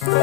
Beyond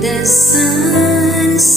the sunset,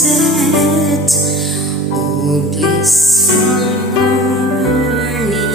oh blissful morning,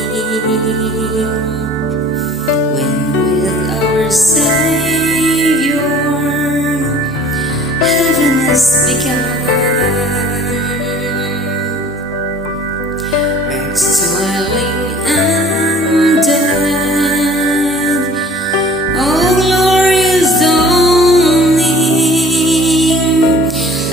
when with our Savior heaven has.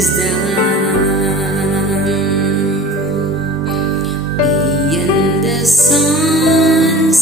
Is done. Beyond the sunset,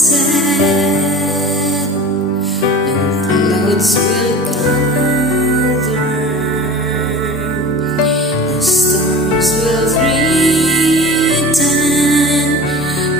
no clouds will gather, no storms will threaten,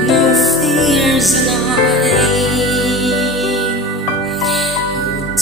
no fears annoy.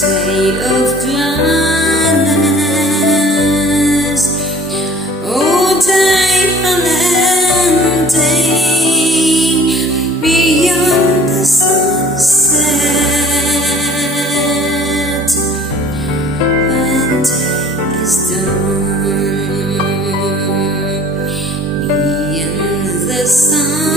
Day of gladness,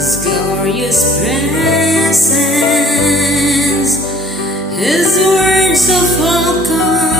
His glorious presence, His words of welcome,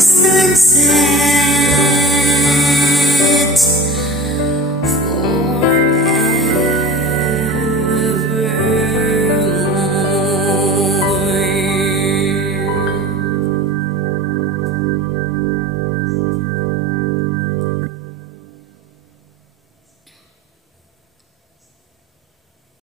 sunset.